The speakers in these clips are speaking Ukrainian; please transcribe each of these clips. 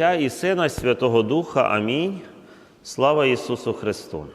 Отця і Сина, і Святого Духа. Амінь. Слава Ісусу Христу.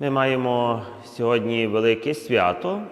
Ми маємо сьогодні велике свято,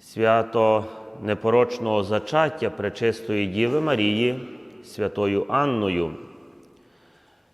свято непорочного зачаття Пречистої Діви Марії Святою Анною.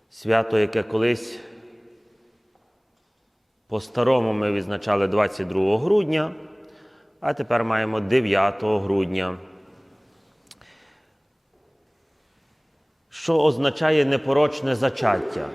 Свято, яке колись по-старому ми відзначали 22 грудня, а тепер маємо 9 грудня. Що означає непорочне зачаття?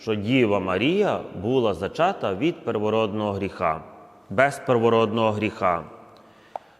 Що Діва Марія була зачата від первородного гріха, без первородного гріха.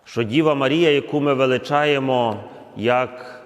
Що Діва Марія, яку ми величаємо як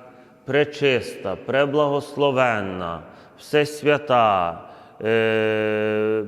пречиста, преблагословенна, всесвята, е,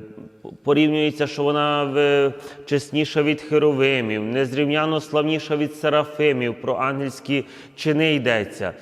порівнюється, що вона чесніша від херовимів, незрівняно славніша від серафимів, про ангельські чини йдеться.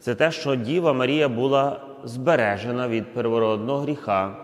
Це те, що Діва Марія була збережена від первородного гріха,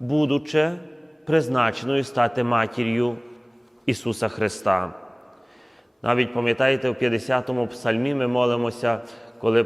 будучи призначеною стати матір'ю Ісуса Христа. Навіть пам'ятаєте, в 50-му псальмі ми молимося, коли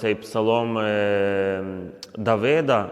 цей псалом е, Давида,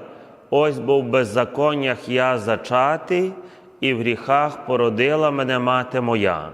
ось бо в беззаконнях я зачатий, і в гріхах породила мене мати моя.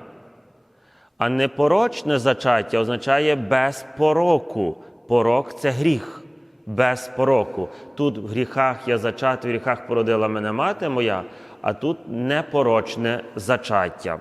А непорочне зачаття означає без пороку. Порок це гріх, без пороку. Тут в гріхах я зачатий, в гріхах породила мене мати моя, а тут непорочне зачаття.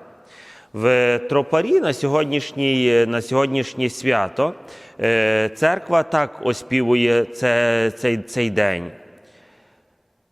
В тропарі на сьогоднішній, на сьогоднішнє свято е, церква так оспівує це, цей, цей день.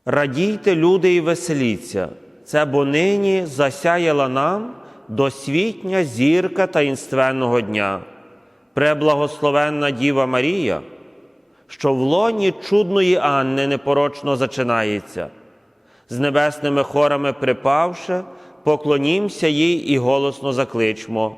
Радійте, люди, і веселіться, це бо нині засяяла нам досвітня зірка таїнственного дня, преблагословенна Діва Марія, що в лоні чудної Анни непорочно зачинається. З небесними хорами припавши, поклонімся їй і голосно закличмо.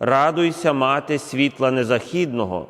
Радуйся, мати світла незахідного,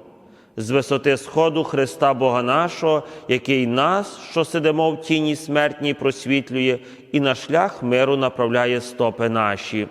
з висоти сходу Христа Бога нашого, який нас, що сидимо в тіні смертній, просвітлює, і на шлях миру направляє стопи наші.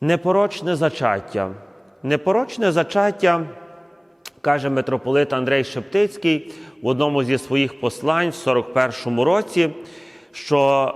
Непорочне зачаття. Непорочне зачаття, каже митрополит Андрей Шептицький в одному зі своїх послань в 41-му році, що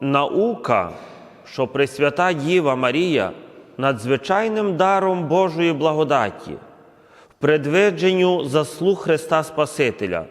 наука, що Пресвята Діва Марія надзвичайним даром Божої благодаті, в предвидженню заслуг Христа Спасителя,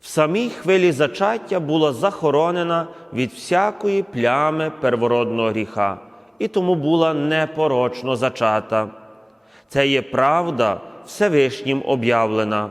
в самій хвилі зачаття була захоронена від всякої плями первородного гріха, і тому була непорочно зачата. Це є правда Всевишнім об'явлена.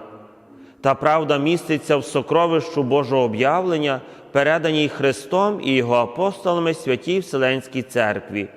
Та правда міститься в сокровищу Божого об'явлення, переданій Христом і Його апостолами Святій Вселенській Церкві.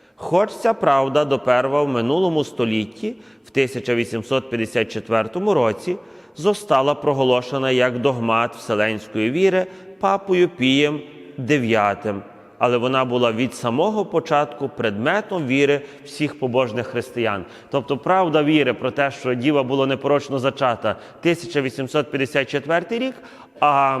Хоч ця правда доперва в минулому столітті, в 1854 році, зостала проголошена як догмат вселенської віри папою Пієм IX, але вона була від самого початку предметом віри всіх побожних християн. Тобто правда віри про те, що діва була непорочно зачата 1854 рік, а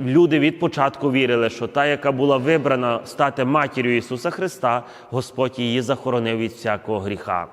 люди від початку вірили, що та, яка була вибрана стати матір'ю Ісуса Христа, Господь її захоронив від всякого гріха.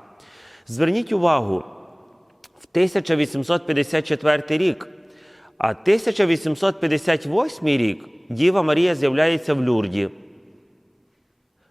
Зверніть увагу, в 1854 рік, а 1858 рік Діва Марія з'являється в Люрді.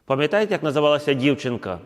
Пам'ятаєте, як називалася дівчинка,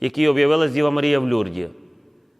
якій об'явилась Діва Марія в Люрді?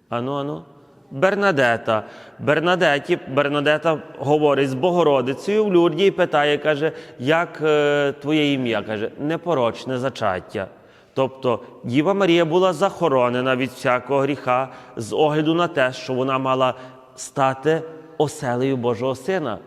Ану, ану. Бернадета. Бернадеті, Бернадета говорить з Богородицею в Люрді і питає, каже, як е, твоє ім'я? Каже, непорочне зачаття. Тобто Діва Марія була захоронена від всякого гріха з огляду на те, що вона мала стати оселею Божого Сина.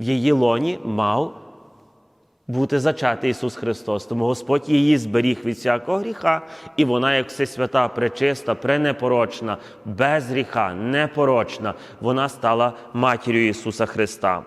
В її лоні мав бути зачатий Ісус Христос. Тому Господь її зберіг від всякого гріха, і вона, як всесвята, пречиста, пренепорочна, без гріха, непорочна, вона стала матір'ю Ісуса Христа.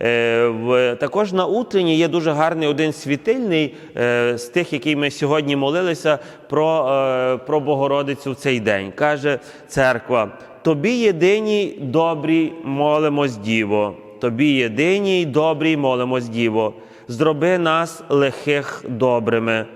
Е, також на утренні є дуже гарний один світильний е, з тих, який ми сьогодні молилися про, е, про Богородицю в цей день. Каже церква: Тобі єдиній добрій молимось, Діво, тобі єдиній добрій молимось, Діво зроби нас лихих добрими,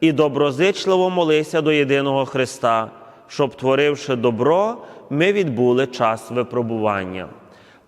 і доброзичливо молися до єдиного Христа, щоб, творивши добро, ми відбули час випробування.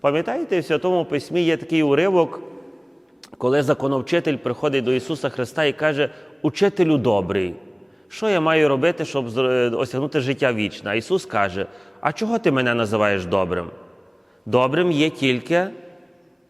Пам'ятаєте, в Святому Письмі є такий уривок, коли законовчитель приходить до Ісуса Христа і каже: Учителю добрий, що я маю робити, щоб осягнути життя вічне? А Ісус каже: А чого ти мене називаєш добрим? Добрим є тільки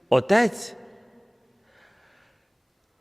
Отець.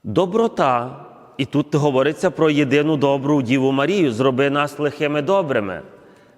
Доброта, і тут говориться про єдину добру Діву Марію, зроби нас лихими добрими.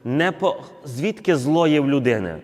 Не по... Звідки зло є в людини?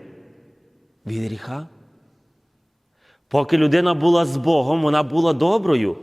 Від гріха. Поки людина була з Богом, вона була доброю.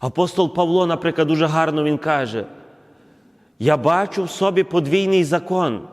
Апостол Павло, наприклад, дуже гарно він каже: Я бачу в собі подвійний закон.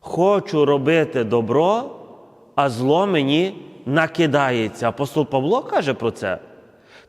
Хочу робити добро, а зло мені накидається. Апостол Павло каже про це.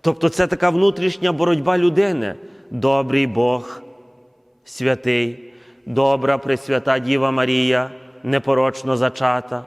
Тобто це така внутрішня боротьба людини. Добрий Бог, святий, добра Пресвята Діва Марія, непорочно зачата.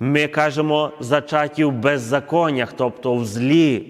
Ми кажемо зачаті в беззаконнях, тобто в злі,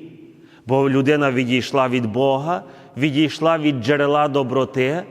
бо людина відійшла від Бога, відійшла від джерела доброти,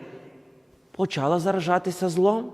почала заражатися злом.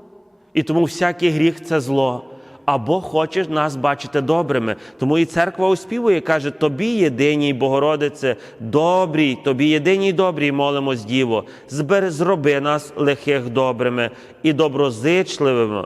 І тому всякий гріх це зло. А Бог хоче нас бачити добрими. Тому і церква оспівує, каже: Тобі єдиній Богородице, добрій, тобі єдиній добрій молимось, Діво, збери, зроби нас лихих добрими і доброзичливими.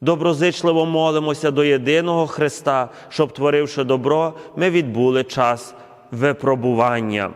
Доброзичливо молимося до єдиного Христа, щоб, творивши добро, ми відбули час випробування.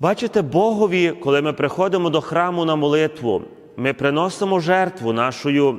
Бачите, Богові, коли ми приходимо до храму на молитву, ми приносимо жертву нашою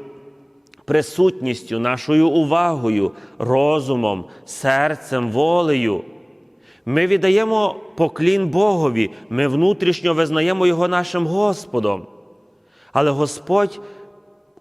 присутністю, нашою увагою, розумом, серцем, волею. Ми віддаємо поклін Богові, ми внутрішньо визнаємо Його нашим Господом. Але Господь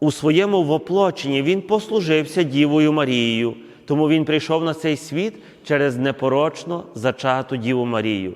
у своєму воплоченні Він послужився Дівою Марією, тому Він прийшов на цей світ через непорочно зачату Діву Марію.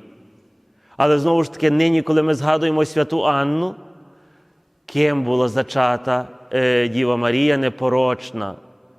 Але знову ж таки, нині, коли ми згадуємо святу Анну, ким була зачата е, Діва Марія непорочна,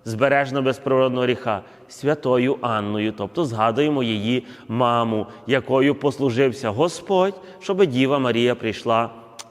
збережна без природного гріха, святою Анною, тобто згадуємо її маму, якою послужився Господь, щоб Діва Марія прийшла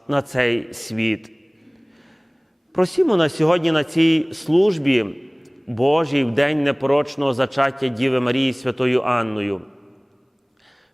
на цей світ. Просімо на сьогодні на цій службі Божій в день непорочного зачаття Діви Марії Святою Анною,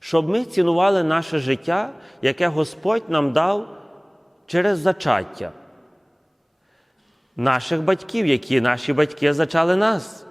щоб ми цінували наше життя, яке Господь нам дав через зачаття наших батьків, які наші батьки зачали нас.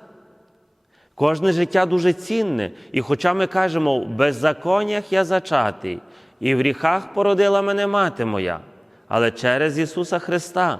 Кожне життя дуже цінне. І хоча ми кажемо, в беззаконнях я зачатий, і в гріхах породила мене мати моя, але через Ісуса Христа,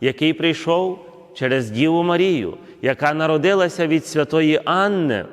який прийшов через Діву Марію, яка народилася від святої Анни,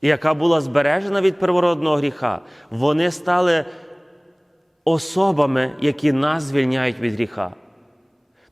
і яка була збережена від первородного гріха, вони стали особами, які нас звільняють від гріха.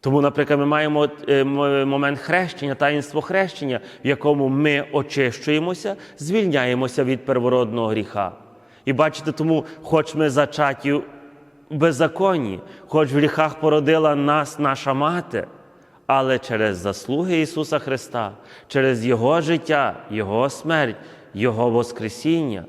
Тому, наприклад, ми маємо е, момент хрещення, таїнство хрещення, в якому ми очищуємося, звільняємося від первородного гріха. І бачите, тому, хоч ми зачаті беззаконні, хоч в гріхах породила нас наша мати, але через заслуги Ісуса Христа, через Його життя, Його смерть, Його Воскресіння,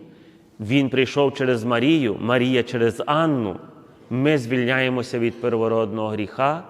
Він прийшов через Марію, Марія через Анну. Ми звільняємося від первородного гріха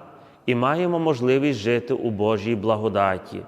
і маємо можливість жити у Божій благодаті.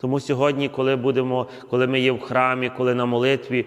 Тому сьогодні, коли будемо, коли ми є в храмі, коли на молитві,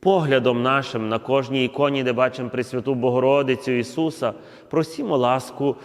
поглядом нашим на кожній іконі, де бачимо Пресвяту Богородицю Ісуса, просімо ласку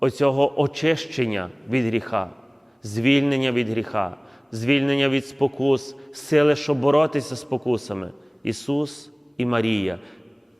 оцього очищення від гріха, звільнення від гріха, звільнення від спокус, сили, щоб боротися з спокусами. Ісус і Марія,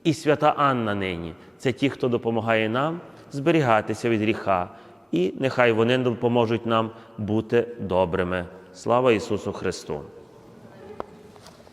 і свята Анна нині це ті, хто допомагає нам зберігатися від гріха, і нехай вони допоможуть нам бути добрими. Слава Ісусу Христу!